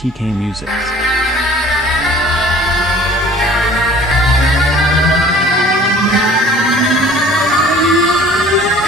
TK Music.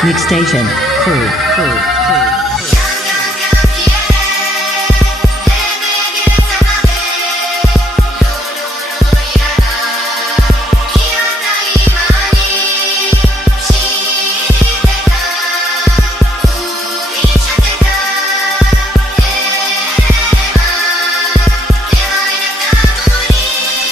Mixstation. Crew. Crew.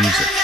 music.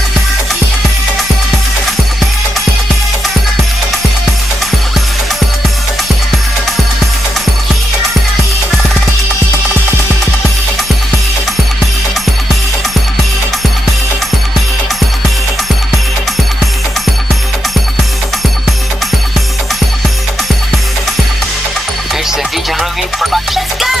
Let's go!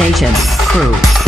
Station Crew.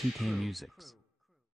2K Musics.